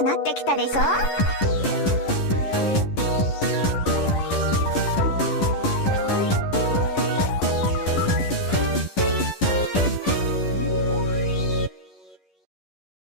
くなってきたでしょ？